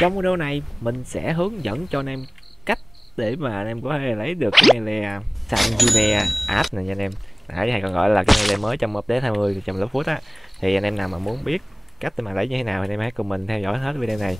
trong video này mình sẽ hướng dẫn cho anh em cách để mà anh em có thể lấy được cái mele Sanjune à, à, app này nha anh em. Đấy, hay còn gọi là cái melee mới trong update 20 trong lớp phút á. Thì anh em nào mà muốn biết cách để mà lấy như thế nào thì anh em hãy cùng mình theo dõi hết video này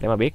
để mà biết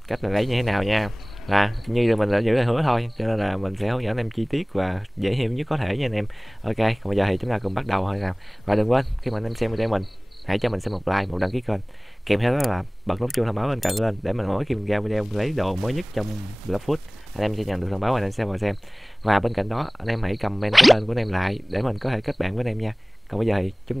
cách là lấy như thế nào nha. Là như là mình đã giữ lời hứa thôi cho nên là mình sẽ hướng dẫn anh em chi tiết và dễ hiểu nhất có thể nha anh em. Ok còn bây giờ thì chúng ta cùng bắt đầu thôi nào. Và đừng quên khi mà anh em xem video mình hãy cho mình xem một like một đăng ký kênh kèm theo đó là bật nút chuông thông báo bên cạnh lên để mình mỗi khi mình ra video lấy đồ mới nhất trong Block Food anh em sẽ nhận được thông báo và anh em xem vào xem. Và bên cạnh đó anh em hãy comment cái tên của anh em lại để mình có thể kết bạn với anh em nha. Còn bây giờ thì chúng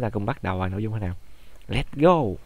ta cùng bắt đầu vào nội dung thế nào? Let's go!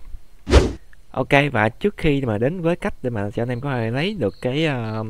Ok và trước khi mà đến với cách để mà cho anh em có thể lấy được cái uh,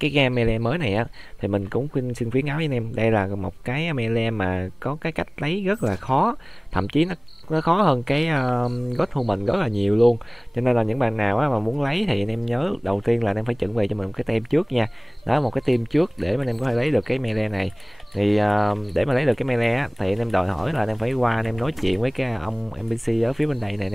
cái game melee mới này á thì mình cũng khuyên xin khuyến cáo với anh em đây là một cái melee mà có cái cách lấy rất là khó thậm chí nó nó khó hơn cái uh, God Human rất là nhiều luôn. Cho nên là những bạn nào á, mà muốn lấy thì anh em nhớ đầu tiên là anh em phải chuẩn bị cho mình một cái tem trước nha. Đó một cái team trước để mà anh em có thể lấy được cái melee này. Thì uh, để mà lấy được cái melee á, thì anh em đòi hỏi là anh em phải qua anh em nói chuyện với cái à, ông NPC ở phía bên đây này anh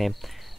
em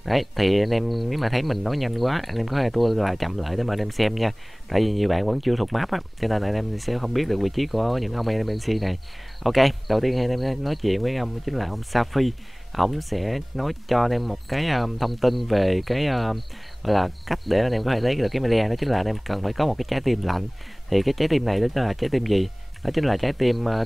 đấy thì anh em nếu mà thấy mình nói nhanh quá anh em có thể tua là chậm lại để mà anh em xem nha. Tại vì nhiều bạn vẫn chưa thuộc map á cho nên là anh em sẽ không biết được vị trí của những ông NPC này. Ok đầu tiên anh em nói chuyện với ông chính là ông Safi. Ổng sẽ nói cho anh em một cái um, thông tin về cái um, gọi là cách để anh em có thể lấy được cái melee đó. Chính là anh em cần phải có một cái trái tim lạnh. Thì cái trái tim này đó là trái tim gì? Đó chính là trái tim à,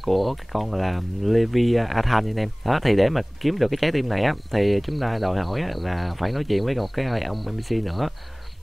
của cái con là Levi à, Athan anh em. Đó, thì để mà kiếm được cái trái tim này á, thì chúng ta đòi hỏi là phải nói chuyện với một cái ông NPC nữa.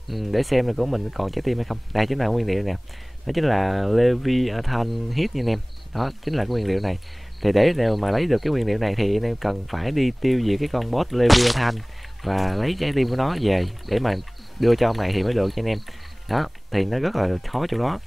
Ừ, để xem là của mình còn trái tim hay không. Đây, chính là nguyên liệu nè. Đó chính là Levi, Athan hit nha anh em. Đó, chính là cái nguyên liệu này. Thì để đều mà lấy được cái nguyên liệu này thì anh em cần phải đi tiêu diệt cái con boss Leviathan và lấy trái tim của nó về để mà đưa cho ông này thì mới được cho anh em. Đó, thì nó rất là khó chỗ đó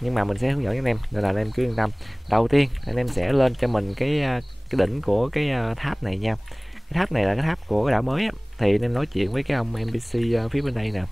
nhưng mà mình sẽ hướng dẫn anh em, nên là anh em cứ yên tâm. Đầu tiên, anh em sẽ lên cho mình cái à, cái đỉnh của cái à, tháp này nha. Cái tháp này là cái tháp của cái đảo mới á. thì anh em nói chuyện với cái ông NPC à, phía bên đây nè.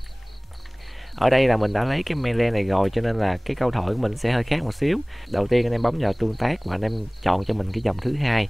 Ở đây là mình đã lấy cái melee này rồi, cho nên là cái câu thoại của mình sẽ hơi khác một xíu. Đầu tiên anh em bấm vào tương tác và anh em chọn cho mình cái dòng thứ hai.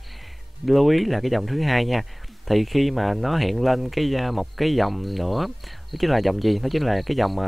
Lưu ý là cái dòng thứ hai nha. Thì khi mà nó hiện lên cái một cái dòng nữa đó chính là dòng gì? Nó chính là cái dòng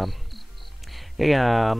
cái uh,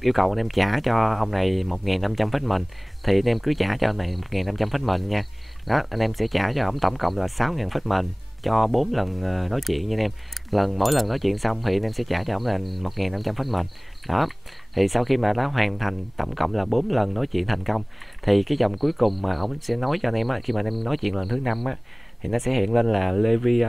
yêu cầu anh em trả cho ông này 1.500 phách mình thì anh em cứ trả cho ông này 1.500 phách mình nha. Đó anh em sẽ trả cho ông tổng cộng là 6.000 phách mình cho 4 lần ờ, nói chuyện nha anh em. Lần mỗi lần nói chuyện xong thì anh em sẽ trả cho ổng là 1.500 phách mền. Đó thì sau khi mà đã hoàn thành tổng cộng là 4 lần nói chuyện thành công thì cái dòng cuối cùng mà ổng sẽ nói cho anh em á khi mà anh em nói chuyện lần thứ năm á thì nó sẽ hiện lên là Levi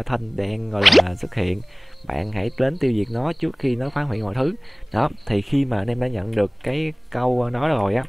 Thanh đang gọi là xuất hiện bạn hãy đến tiêu diệt nó trước khi nó phá hủy mọi thứ. Đó, thì khi mà anh em đã nhận được cái câu nói rồi á,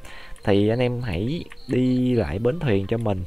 thì anh em hãy đi lại bến thuyền cho mình.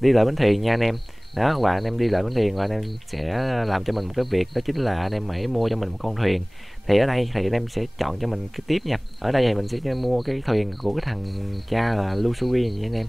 Đi lại bến thuyền nha anh em. Đó, và anh em đi lại bến thuyền và anh em sẽ làm cho mình một cái việc, đó chính là anh em hãy mua cho mình một con thuyền. Thì ở đây thì anh em sẽ chọn cho mình cái tiếp nha. Ở đây thì mình sẽ mua cái thuyền của cái thằng cha là Lusuri nha anh em.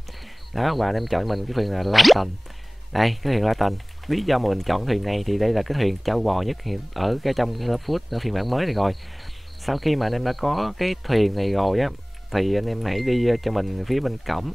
Đó, và anh em chọn mình cái thuyền là Latin đây, cái thuyền Latin lý do mà mình chọn thuyền này thì đây là cái thuyền trâu bò nhất hiện ở cái trong cái lớp food ở phiên bản mới này rồi. Sau khi mà anh em đã có cái thuyền này rồi á thì anh em hãy đi ờ, cho mình phía bên cổng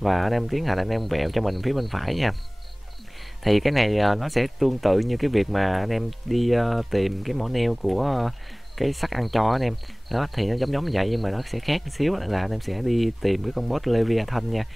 và anh em tiến hành anh em vẹo cho mình phía bên phải nha. Thì cái này ờ, nó sẽ tương tự như cái việc mà anh em đi uh, tìm cái mỏ neo của uh, cái sắt ăn cho anh em. Đó thì nó giống giống vậy nhưng mà nó sẽ khác một xíu là anh em sẽ đi tìm cái con boss Leviathan nha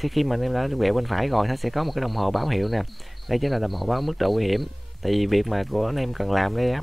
thì khi mà anh em đã quẹo bên phải rồi nó sẽ có một cái đồng hồ báo hiệu nè. Đây chính là đồng hồ báo mức độ nguy hiểm. Tại vì việc mà của anh em cần làm đây á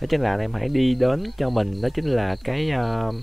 đó chính là anh em hãy đi đến cho mình. Đó chính là cái uh,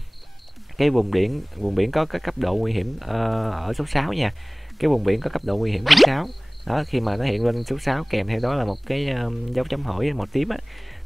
cái vùng biển vùng biển có cái cấp độ nguy hiểm uh, ở số 6 nha. Cái vùng biển có cấp độ nguy hiểm số sáu. Đó khi mà nó hiện lên số 6 kèm theo đó là một cái um, dấu chấm hỏi một tím á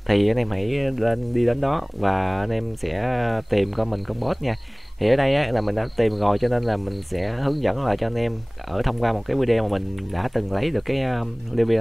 thì anh em hãy lên đi đến đó và anh em sẽ tìm coi mình con boss nha thì ở đây á, là mình đã tìm rồi cho nên là mình sẽ hướng dẫn lại cho anh em ở thông qua một cái video mà mình đã từng lấy được cái um,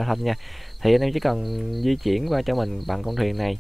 thanh nha. Thì anh em chỉ cần di chuyển qua cho mình bằng con thuyền này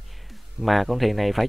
mà con thuyền này phải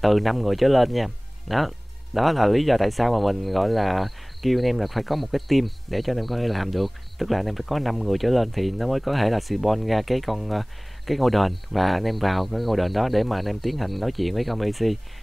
từ 5 người trở lên nha. Đó đó là lý do tại sao mà mình gọi là kêu anh em là phải có một cái team để cho anh em có thể làm được. Tức là anh em phải có 5 người trở lên thì nó mới có thể là spawn ra cái con uh, cái ngôi đền và anh em vào cái ngôi đền đó để mà anh em tiến hành nói chuyện với con AC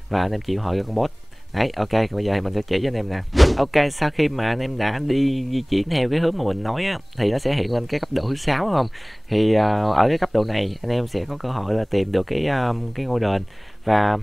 và anh em chịu hỏi con boss đấy ok bây giờ thì mình sẽ chỉ cho anh em nè. Ok sau khi mà anh em đã đi di chuyển theo cái hướng mà mình nói á thì nó sẽ hiện lên cái cấp độ thứ sáu không? Thì uh, ở cái cấp độ này anh em sẽ có cơ hội là tìm được cái um, cái ngôi đền và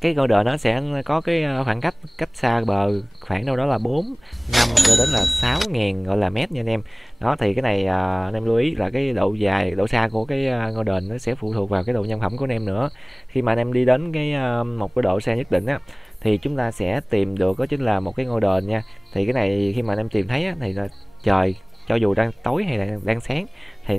cái ngôi đền nó sẽ có cái ờ, khoảng cách cách xa bờ khoảng đâu đó là 4 5 cho đến là 6 ngàn gọi là mét nha anh em. Đó thì cái này à, anh em lưu ý là cái độ dài độ xa của cái ngôi đền nó sẽ phụ thuộc vào cái độ nhân phẩm của anh em nữa. Khi mà anh em đi đến cái một cái độ xa nhất định á thì chúng ta sẽ tìm được đó chính là một cái ngôi đền nha. Thì cái này khi mà anh em tìm thấy á, thì là trời cho dù đang tối hay là đang sáng thì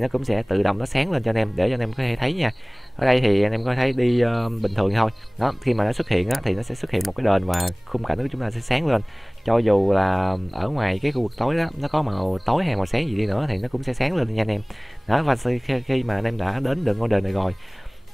nó cũng sẽ tự động nó sáng lên cho anh em để cho anh em có thể thấy nha. Ở đây thì anh em có thấy đi uh, bình thường thôi. Đó khi mà nó xuất hiện á, thì nó sẽ xuất hiện một cái đền và khung cảnh của chúng ta sẽ sáng lên. Cho dù là ở ngoài cái khu vực tối đó nó có màu tối hay màu sáng gì đi nữa thì nó cũng sẽ sáng lên nha anh em. Đó và khi, khi mà anh em đã đến được ngôi đền này rồi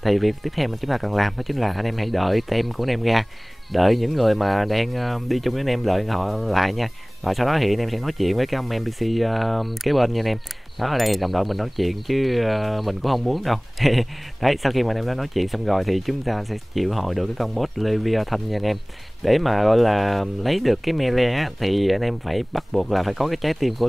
thì việc tiếp theo mà chúng ta cần làm đó chính là anh em hãy đợi tem của anh em ra. Đợi những người mà đang đi chung với anh em đợi họ lại nha. Và sau đó thì anh em sẽ nói chuyện với các ông npc uh, kế bên nha anh em. Đó ở đây đồng đội mình nói chuyện chứ uh, mình cũng không muốn đâu. Đấy sau khi mà anh em đã nói chuyện xong rồi thì chúng ta sẽ chịu hồi được cái con boss Leviathan nha anh em. Để mà gọi là lấy được cái melee á, thì anh em phải bắt buộc là phải có cái trái tim của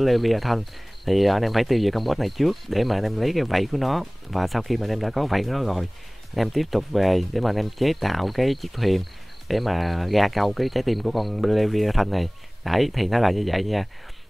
Leviathan thì anh em phải tiêu diệt con boss này trước để mà anh em lấy cái vảy của nó. Và sau khi mà anh em đã có vảy của nó rồi anh em tiếp tục về để mà anh em chế tạo cái chiếc thuyền để mà ra câu cái trái tim của con Leviathan này. Đấy thì nó là như vậy nha.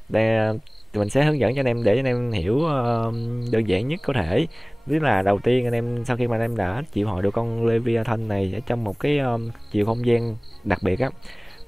Đây mình sẽ hướng dẫn cho anh em để anh em hiểu uh, đơn giản nhất có thể. Tức là đầu tiên anh em sau khi mà anh em đã chịu hỏi được con Leviathan này ở trong một cái um, chiều không gian đặc biệt á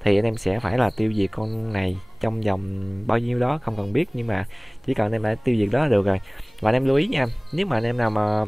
thì anh em sẽ phải là tiêu diệt con này trong vòng bao nhiêu đó không cần biết nhưng mà chỉ cần anh em đã tiêu diệt đó là được rồi. Và anh em lưu ý nha nếu mà anh em nào mà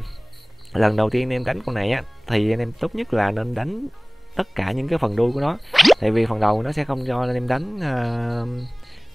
lần đầu tiên anh em đánh con này á thì anh em tốt nhất là nên đánh tất cả những cái phần đuôi của nó. Tại vì phần đầu nó sẽ không cho anh em đánh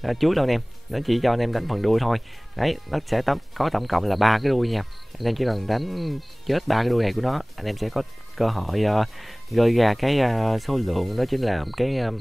uh, chuối đâu anh em nó chỉ cho anh em đánh phần đuôi thôi. Đấy nó sẽ tóm có tổng cộng là ba cái đuôi nha. Anh em chỉ cần đánh chết ba cái đuôi này của nó anh em sẽ có cơ hội ờ, uh, rơi ra cái uh, số lượng đó chính là cái uh,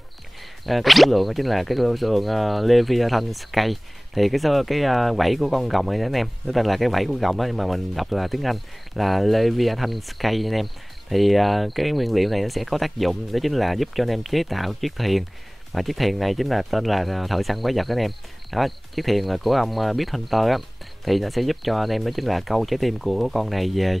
cái số lượng đó chính là cái số lượng uh, Leviathan Sky. Thì cái số cái uh, vảy của con rồng này anh em nó tên là cái vảy của rồng á nhưng mà mình đọc là tiếng Anh là Leviathan Sky anh em. Thì uh, cái nguyên liệu này nó sẽ có tác dụng đó chính là giúp cho anh em chế tạo chiếc thuyền. Và chiếc thuyền này chính là tên là thợ săn quái vật anh em. Đó chiếc thuyền là của ông uh, Beat Hunter á. Thì nó sẽ giúp cho anh em đó chính là câu trái tim của con này về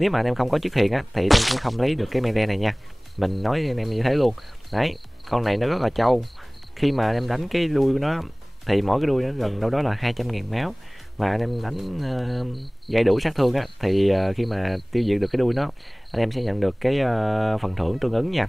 nếu mà anh em không có chiếc thuyền á thì anh em cũng không lấy được cái melee này nha. Mình nói anh em như thế luôn. Đấy con này nó rất là trâu. Khi mà anh em đánh cái đuôi của nó thì mỗi cái đuôi nó gần đâu đó là 200 ngàn máu. Và anh em đánh uh, gây đủ sát thương á thì uh, khi mà tiêu diệt được cái đuôi nó anh em sẽ nhận được cái uh, phần thưởng tương ứng nha.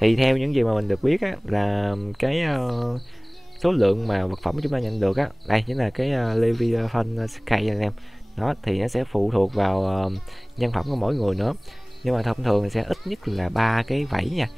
Thì theo những gì mà mình được biết á là cái uh, số lượng mà vật phẩm chúng ta nhận được á đây chính là cái uh, Leviathan Sky anh em đó thì nó sẽ phụ thuộc vào uh, nhân phẩm của mỗi người nữa. Nhưng mà thông thường sẽ ít nhất là ba cái vảy nha.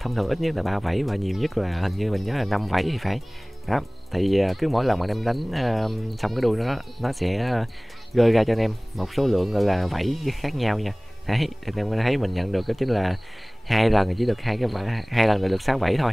Thông thường ít nhất là ba vảy và nhiều nhất là hình như mình nhớ là năm vảy thì phải. Đó thì ờ, cứ mỗi lần mà em đánh uh, xong cái đuôi nó nó sẽ uh, rơi ra cho anh em một số lượng gọi là vảy khác nhau nha. Đấy anh em thấy mình nhận được đó chính là hai lần chỉ được hai cái vảy hai lần là được sáu vảy thôi.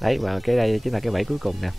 Đấy và cái đây chính là cái vảy cuối cùng nè.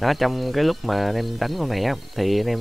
Đó trong cái lúc mà anh em đánh con này á thì anh em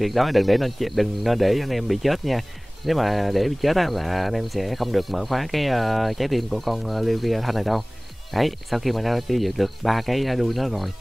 việc đó đừng để nên đừng nên để anh em bị chết nha. Nếu mà để bị chết á là anh em sẽ không được mở khóa cái uh, trái tim của con ờ, Leviathan này đâu. Đấy sau khi mà nó tiêu diệt được ba cái đuôi nó rồi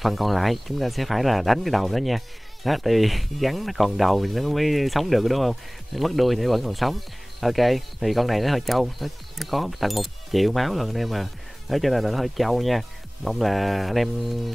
phần còn lại chúng ta sẽ phải là đánh cái đầu đó nha. Đó tại vì gắn nó còn đầu thì nó mới sống được đúng không? Mất đuôi thì vẫn còn sống. Ok thì con này nó hơi trâu nó, nó có tận một triệu máu lần nên em mà đó cho nên là nó hơi trâu nha. Mong là anh em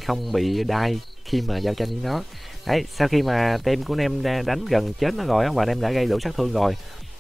không bị đai khi mà giao tranh với nó đấy sau khi mà tem của anh em đánh gần chết nó rồi và anh em đã gây đủ sát thương rồi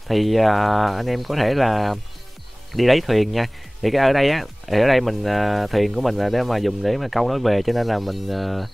thì uh, anh em có thể là đi lấy thuyền nha. Thì cái ở đây á ở đây mình uh, thuyền của mình là để mà dùng để mà câu nói về cho nên là mình uh,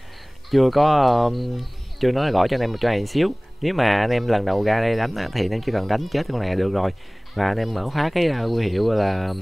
chưa có um, chưa nói gọi cho anh em một chỗ này xíu. Nếu mà anh em lần đầu ra đây đánh á, thì anh em chỉ cần đánh chết con này là được rồi. Và anh em mở khóa cái uh, hiệu là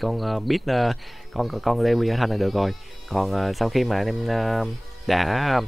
con uh, biết uh, con con lê quy thanh là được rồi. Còn uh, sau khi mà anh em uh, đã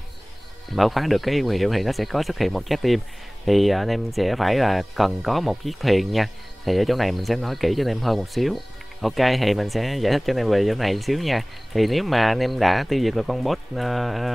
mở khóa được cái huy hiệu thì nó sẽ có xuất hiện một trái tim. Thì à, anh em sẽ phải là cần có một chiếc thuyền nha. Thì ở chỗ này mình sẽ nói kỹ cho anh em hơn một xíu. Ok thì mình sẽ giải thích cho anh em về chỗ này một xíu nha. Thì nếu mà anh em đã tiêu diệt được con boss uh,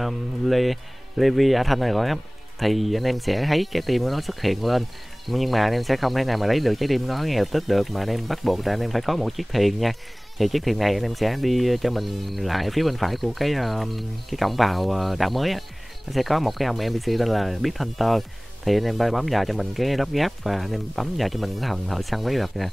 um, Lê Levi à, Athan này rồi á thì anh em sẽ thấy cái tim của nó xuất hiện lên. Nhưng mà anh em sẽ không thể nào mà lấy được trái tim nó ngay lập tức được mà anh em bắt buộc là anh em phải có một chiếc thuyền nha. Thì chiếc thuyền này anh em sẽ đi cho mình lại phía bên phải của cái uh, cái cổng vào đảo mới á nó sẽ có một cái ông NPC tên là Big Hunter. Thì anh em bấm vào cho mình cái lắp ghép và anh em bấm vào cho mình cái thần thợ săn quái vật nè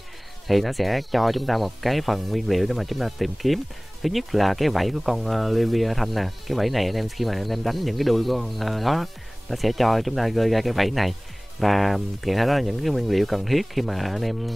thì nó sẽ cho chúng ta một cái phần nguyên liệu để mà chúng ta tìm kiếm. Thứ nhất là cái vảy của con uh, Leviathan nè. Cái vảy này anh em khi mà anh em đánh những cái đuôi của con uh, đó nó sẽ cho chúng ta rơi ra cái vảy này. Và kèm theo đó là những cái nguyên liệu cần thiết khi mà anh em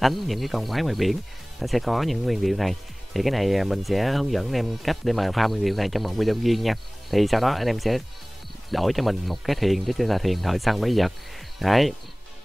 đánh những cái con quái ngoài biển nó sẽ có những nguyên liệu này thì cái này à, mình sẽ hướng dẫn anh em cách để mà farm nguyên liệu này trong một video riêng nha. Thì sau đó anh em sẽ đổi cho mình một cái thuyền chứ tên là thuyền thợ săn quái vật đấy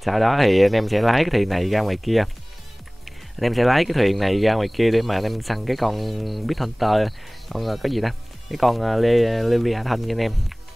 sau đó thì anh em sẽ lái cái thuyền này ra ngoài kia. Anh em sẽ lái cái thuyền này ra ngoài kia để mà anh em săn cái con bit Hunter con à, có gì ta? Cái con uh, Le Leviathan nha anh em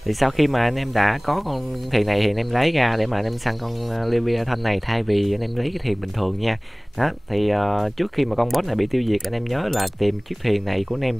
thì sau khi mà anh em đã có con thuyền này thì anh em lấy ra để mà anh em săn con Leviathan này thay vì anh em lấy cái thuyền bình thường nha đó thì uh, trước khi mà con boss này bị tiêu diệt anh em nhớ là tìm chiếc thuyền này của anh em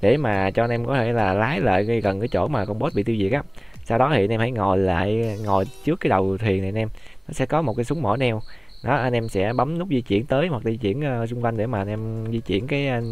để mà cho anh em có thể là lái lại gần cái chỗ mà con boss bị tiêu diệt á sau đó thì anh em hãy ngồi lại ngồi trước cái đầu thuyền này anh em nó sẽ có một cái súng mỏ neo đó anh em sẽ bấm nút di chuyển tới hoặc di chuyển uh, xung quanh để mà anh em di chuyển cái uh,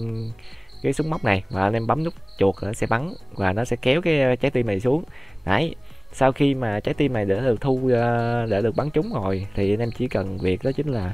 cái súng móc này và anh em bấm nút chuột nó sẽ bắn và nó sẽ kéo cái ờ, trái tim này xuống. Đấy, sau khi mà trái tim này đã được thu ờ, đã được bắn trúng rồi thì anh em chỉ cần việc đó chính là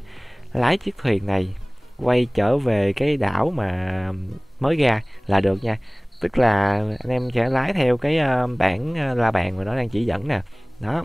lái chiếc thuyền này quay trở về cái đảo mà mới ra là được nha. Tức là anh em sẽ lái theo cái ờ, bảng la bàn mà nó đang chỉ dẫn nè. Đó,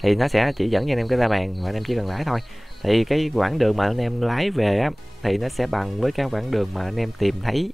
thì nó sẽ chỉ dẫn cho anh em cái la bàn và anh em chỉ cần lái thôi thì cái quãng đường mà anh em lái về á thì nó sẽ bằng với cái quãng đường mà anh em tìm thấy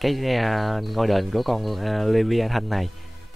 cái uh, ngôi đền của con uh, Leviathan này.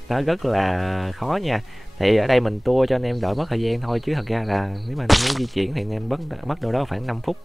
Nó rất là khó nha. Thì ở đây mình tua cho anh em đợi mất thời gian thôi chứ thật ra là nếu mà muốn di chuyển thì anh em mất mất đâu đó khoảng 5 phút.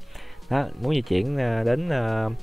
Đó muốn di chuyển uh, đến uh,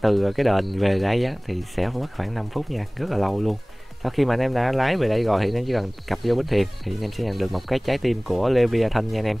từ cái đền về đây á thì sẽ mất khoảng 5 phút nha rất là lâu luôn. Sau khi mà anh em đã lái về đây rồi thì anh em chỉ cần cặp vô bến thuyền thì anh em sẽ nhận được một cái trái tim của Leviathan nha anh em.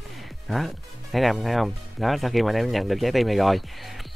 Đó thấy nằm thấy không? Đó sau khi mà anh em nhận được trái tim này rồi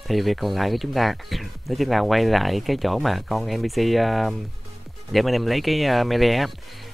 thì việc còn lại của chúng ta đó chính là quay lại cái chỗ mà con npc uh, um, để mà anh em lấy cái uh, melee á.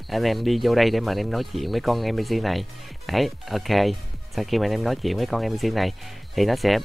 Anh em đi vô đây để mà anh em nói chuyện với con npc này. Đấy ok. Sau khi mà anh em nói chuyện với con npc này thì nó sẽ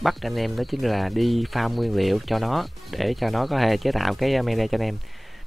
bắt anh em đó chính là đi farm nguyên liệu cho nó để cho nó có thể chế tạo cái uh, melee cho anh em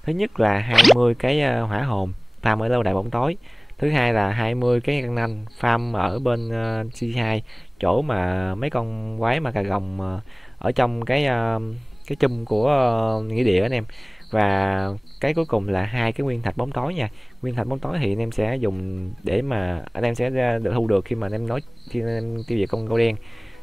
thứ nhất là 20 cái uh, hỏa hồn farm ở lâu đài bóng tối thứ hai là 20 cái căn nanh farm ở bên ờ, uh, C2 chỗ mà mấy con quái mà cà gồng uh, ở trong cái uh, cái chum của uh, nghĩa địa anh em. Và cái cuối cùng là hai cái nguyên thạch bóng tối nha. Nguyên thạch bóng tối thì anh em sẽ dùng để mà anh em sẽ được thu được khi mà anh em nói khi anh em tiêu diệt con gấu đen.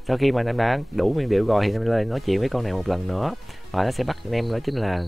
Sau khi mà anh em đã đủ nguyên liệu rồi thì anh em lên nói chuyện với con này một lần nữa. Và nó sẽ bắt anh em đó chính là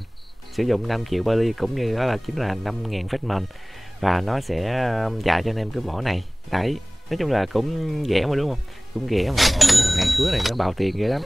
sử dụng 5 triệu Bali cũng như đó là chính là 5.000 phép mần và nó sẽ um, dạy cho anh em cái vỏ này. Đấy, nói chung là cũng rẻ mà, đúng không? Cũng rẻ mà. Ngày khứa này nó bào tiền ghê lắm.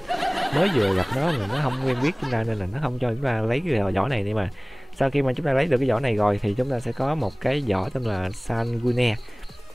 Mới vừa gặp nó mà nó không quen biết chúng ta nên là nó không cho chúng ta lấy cái vỏ này đi mà. Sau khi mà chúng ta lấy được cái vỏ này rồi thì chúng ta sẽ có một cái vỏ tên là Sangune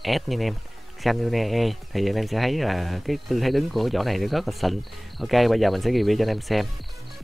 S như anh em. Sangune E. Thì anh em sẽ thấy là cái tư thế đứng của vỏ này nó rất là xịn. Ok, bây giờ mình sẽ review cho anh em xem.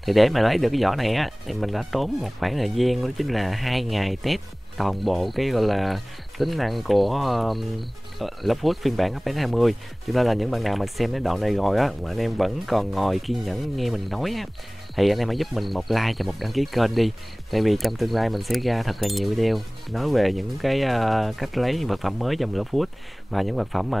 Thì để mà lấy được cái vỏ này á, thì mình đã tốn một khoảng thời gian, đó chính là hai ngày test toàn bộ cái gọi là tính năng của um, ờ, Lovewood phiên bản update 20 cho nên là những bạn nào mà xem đến đoạn này rồi á mà anh em vẫn còn ngồi kiên nhẫn nghe mình nói á thì anh em hãy giúp mình một like và một đăng ký kênh đi. Tại vì trong tương lai mình sẽ ra thật là nhiều video nói về những cái uh, cách lấy vật phẩm mới trong Lovewood và những vật phẩm mà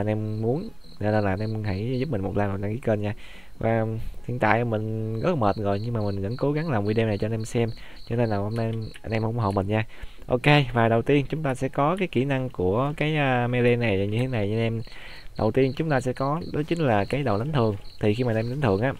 anh em muốn. Nên là anh em hãy giúp mình một like và đăng ký kênh nha. Và hiện tại mình rất mệt rồi nhưng mà mình vẫn cố gắng làm video này cho anh em xem. Cho nên là hôm nay anh em ủng hộ mình nha ok và đầu tiên chúng ta sẽ có cái kỹ năng của cái uh, melee này như thế này nha anh em. Đầu tiên chúng ta sẽ có đó chính là cái đầu đánh thường. Thì khi mà em đánh thường á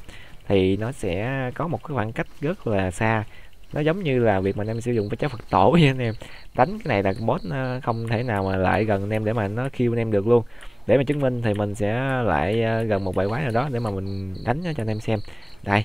thì nó sẽ có một cái khoảng cách rất là xa. Nó giống như là việc mà anh em sử dụng với trái Phật tổ vậy anh em. Đánh cái này là boss nó không thể nào mà lại gần anh em để mà nó kêu anh em được luôn. Để mà chứng minh thì mình sẽ lại à, gần một bài quái nào đó để mà mình đánh cho anh em xem. Đây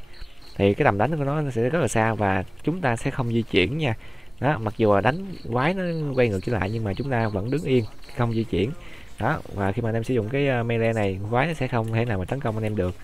thì cái tầm đánh của nó sẽ rất là xa và chúng ta sẽ không di chuyển nha đó mặc dù là đánh quái nó quay ngược trở lại nhưng mà chúng ta vẫn đứng yên không di chuyển. Đó và khi mà anh em sử dụng cái ờ, melee này quái nó sẽ không thể nào mà tấn công anh em được.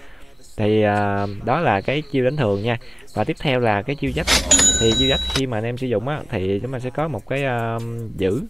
Thì uh, đó là cái chiêu đánh thường nha. Và tiếp theo là cái chiêu dách thì chiêu dách khi mà anh em sử dụng á thì chúng ta sẽ có một cái uh, giữ.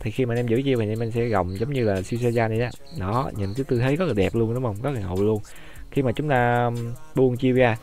Thì khi mà anh em giữ chiêu thì mình sẽ gồng giống như là siêu gia này đó. Đó nhìn cái tư thế rất là đẹp luôn đúng không? Rất là ngầu luôn. Khi mà chúng ta buông chiêu ra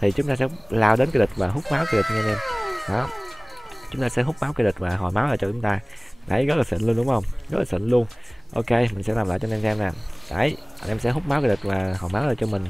thì chúng ta sẽ lao đến cái địch và hút máu cái địch nha anh em. Đó chúng ta sẽ hút máu cái địch và hồi máu lại cho chúng ta. Đấy rất là xịn luôn đúng không? Rất là xịn luôn. Ok mình sẽ làm lại cho anh em xem nè. Đấy anh em sẽ hút máu cái địch và hồi máu lại cho mình.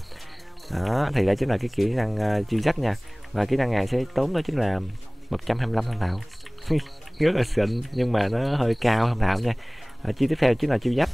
Đó thì đây chính là cái kỹ năng uh, chiêu dắt nha. Và kỹ năng này sẽ tốn đó chính là 125 thông thạo rất là xịn nhưng mà nó hơi cao thông thạo nha. Ờ, à, chiêu tiếp theo chính là chiêu giáp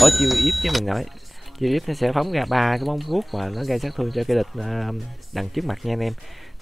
có chiêu ít chứ mình nói. Chiêu ít nó sẽ phóng ra ba cái bóng vuốt và nó gây sát thương cho cái địch uh, đằng trước mặt nha anh em.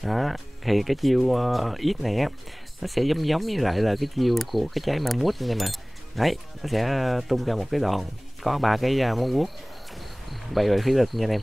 Đó thì cái chiêu uh, ít này á nó sẽ giống giống với lại là cái chiêu của cái trái ma mút nhưng mà. Đấy nó sẽ tung ra một cái đòn có ba cái uh, móng vuốt. Bay về phía lực nha anh em.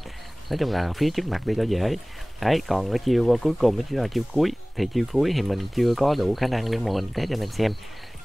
Nói chung là phía trước mặt đi cho dễ. Đấy còn cái chiêu cuối cùng đó chính là chiêu cuối. Thì chiêu cuối thì mình chưa có đủ khả năng để mà mình test cho anh em xem.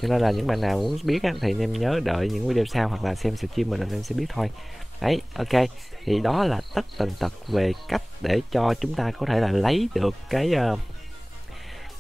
Cho nên là những bạn nào muốn biết á, thì anh em nhớ đợi những video sau hoặc là xem stream mình anh em sẽ biết thôi. Đấy ok. Thì đó là tất tần tật về cách để cho chúng ta có thể là lấy được cái uh,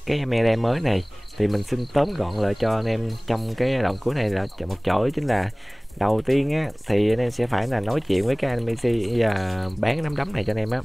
cái MLM mới này. Thì mình xin tóm gọn lại cho anh em trong cái đoạn cuối này là một chỗ chính là đầu tiên á thì anh em sẽ phải là nói chuyện với cái NPC và bán nắm đấm này cho anh em á.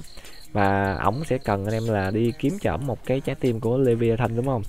Và ổng sẽ cần anh em là đi kiếm cho ổng một cái trái tim của Leviathan đúng không?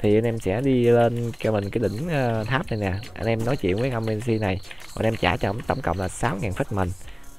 Thì anh em sẽ đi lên cho mình cái đỉnh uh, tháp này nè. Anh em nói chuyện với ông Messi này và anh em trả cho ổng tổng cộng là 6.000 phách mình.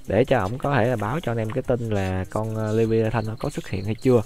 Để cho ổng có thể là báo cho anh em cái tin là con ờ, Leviathan nó có xuất hiện hay chưa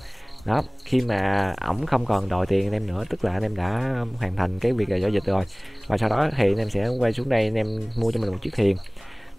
đó khi mà ổng không còn đòi tiền anh em nữa tức là anh em đã hoàn thành cái việc là giao dịch rồi. Và sau đó thì anh em sẽ quay xuống đây anh em mua cho mình một chiếc thuyền.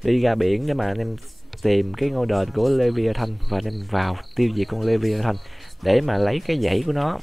Đi ra biển để mà anh em tìm cái ngôi đền của Leviathan và anh em vào tiêu diệt con Leviathan để mà lấy cái dãy của nó.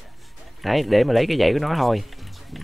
Đấy để mà lấy cái dãy của nó thôi.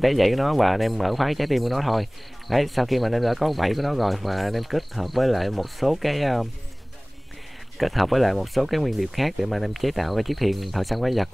Lấy dãy của nó và anh em mở khóa trái tim của nó thôi. Đấy sau khi mà anh em đã có vảy của nó rồi và anh em kết hợp với lại một số cái uh, kết hợp với lại một số cái nguyên liệu khác để mà anh em chế tạo ra chiếc thuyền thợ săn quái vật.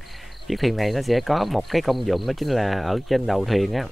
Chiếc thuyền này nó sẽ có một cái công dụng đó chính là ở trên đầu thuyền á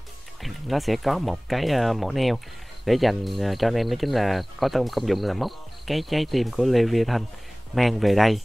nó sẽ có một cái uh, mỏ neo để dành ờ, cho anh em đó chính là có công công dụng là móc cái trái tim của Leviathan mang về đây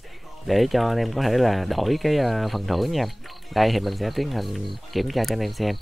để cho anh em có thể là đổi cái uh, phần thưởng nha. Đây thì mình sẽ tiến hành kiểm tra cho anh em xem.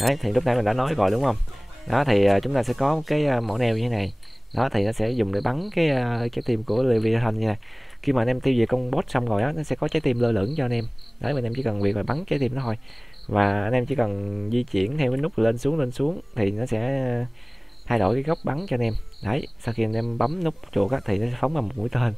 Đấy thì lúc nãy mình đã nói rồi đúng không? Đó thì uh, chúng ta sẽ có cái uh, mỏ neo như thế này đó, thì nó sẽ dùng để bắn cái ờ, trái tim của Leviathan nha. Khi mà anh em tiêu diệt con boss xong rồi á, nó sẽ có trái tim lơ lửng cho anh em. Đấy mình em chỉ cần việc là bắn trái tim nó thôi. Và anh em chỉ cần di chuyển theo cái nút lên xuống lên xuống thì nó sẽ thay đổi cái góc bắn cho anh em. Đấy, sau khi anh em bấm nút chuột á, thì nó sẽ phóng ra một mũi tên.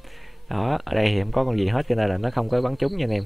Đó, ở đây thì không có con gì hết cho nên là nó không có bắn trúng nha anh em.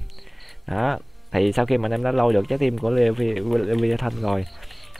Đó, thì sau khi mà anh em đã lôi được trái tim của Leviathan rồi,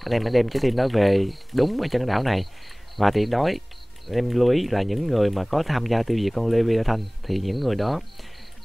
anh em đã đem trái tim đó về đúng ở chân đảo này. Và tuyệt đối em lưu ý là những người mà có tham gia tiêu diệt con Leviathan thì những người đó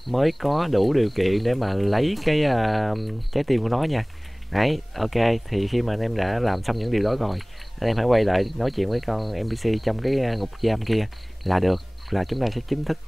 mới có đủ điều kiện để mà lấy cái uh, trái tim của nó nha. Đấy ok thì khi mà anh em đã làm xong những điều đó rồi anh em hãy quay lại nói chuyện với con NPC trong cái à, ngục giam kia là được là chúng ta sẽ chính thức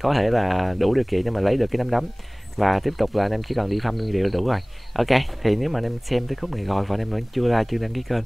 có thể là đủ điều kiện để mà lấy được cái nắm đấm. Và tiếp tục là anh em chỉ cần đi farm nguyên liệu là đủ rồi. Ok thì nếu mà anh em xem tới khúc này rồi và anh em vẫn chưa like chưa đăng ký kênh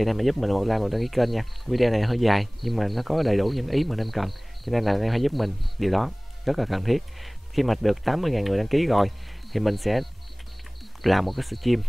thì anh em hãy giúp mình một like, một đăng ký kênh nha. Video này hơi dài, nhưng mà nó có đầy đủ những ý mà anh em cần. Cho nên là anh em hãy giúp mình điều đó, rất là cần thiết. Khi mà được 80.000 người đăng ký rồi, thì mình sẽ làm một cái stream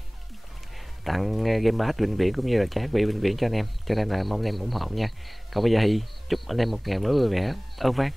tặng ờ, game pass vĩnh viễn cũng như là trái vị vĩnh viễn cho anh em. Cho nên là mong anh em ủng hộ nha. Còn bây giờ thì chúc anh em một ngày mới vui vẻ, ơn vang.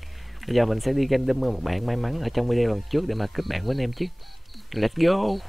Bây giờ mình sẽ đi random một bạn may mắn ở trong video lần trước để mà kết bạn với anh em chứ. Let's go!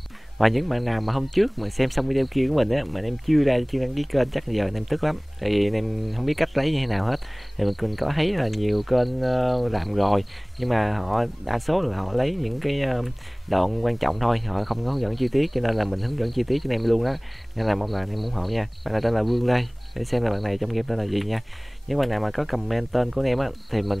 Và những bạn nào mà hôm trước mà xem xong video kia của mình á mà em chưa ra chưa đăng ký kênh chắc giờ em tức lắm. Tại vì em không biết cách lấy như thế nào hết. Thì mình, mình có thấy là nhiều kênh uh, làm rồi nhưng mà họ đa số là họ lấy những cái uh, đoạn quan trọng thôi họ không có hướng dẫn chi tiết cho nên là mình hướng dẫn chi tiết cho em luôn đó. Nên là mong là em ủng hộ nha. Bạn này tên là Vương Lê để xem là bạn này trong game tên là gì nha. Nếu bạn nào mà có comment tên của em á thì mình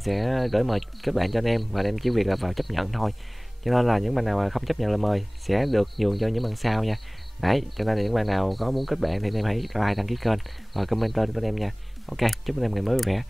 sẽ gửi mời các bạn cho anh em và em chỉ việc là vào chấp nhận thôi cho nên là những bạn nào mà không chấp nhận lời mời sẽ được nhường cho những bạn sau nha. Đấy cho nên là những bạn nào có muốn kết bạn thì anh em hãy like đăng ký kênh và comment tên của anh em nha. Ok chúc anh em ngày mới vui vẻ.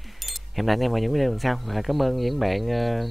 Hẹn lại anh em vào những video lần sau và cảm ơn những bạn uh,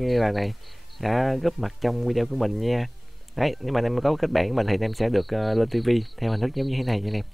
như là này đã góp mặt trong video của mình nha. Đấy nếu mà anh em có kết bạn của mình thì anh em sẽ được uh, lên tivi theo hình thức giống như thế này nha anh em.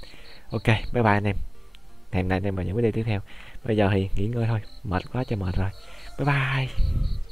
Ok bye bye anh em. Hẹn lại anh em vào những video tiếp theo. Bây giờ thì nghỉ ngơi thôi mệt quá cho mệt rồi. Bye bye.